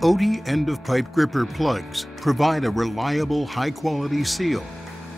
Oatey end-of-pipe gripper plugs provide a reliable, high-quality seal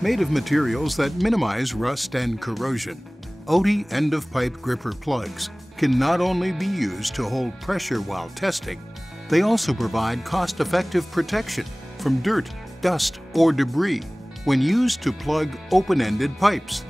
made of materials that minimize rust and corrosion. Oatey end-of-pipe gripper plugs can not only be used to hold pressure while testing, they also provide cost-effective protection from dirt, dust, or debris when used to plug open-ended pipes.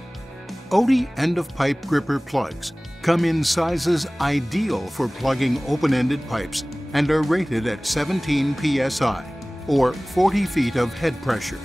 Oatey end-of-pipe gripper plugs come in sizes ideal for plugging open-ended pipes and are rated at 17 psi, or 40 feet of head pressure.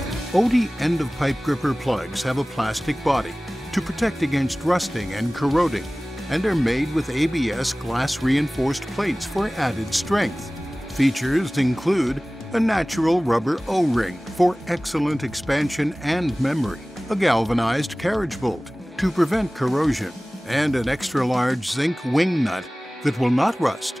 Oatey end-of-pipe gripper plugs have a plastic body to protect against rusting and corroding and are made with ABS glass reinforced plates for added strength. Features include a natural rubber O-ring for excellent expansion and memory, a galvanized carriage bolt, to prevent corrosion, and an extra-large zinc wing nut that will not rust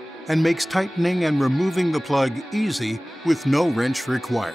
and makes tightening and removing the plug easy with no wrench required.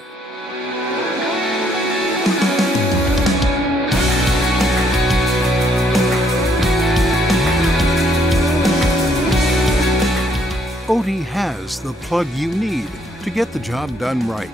Oatey has the plug you need to get the job done right.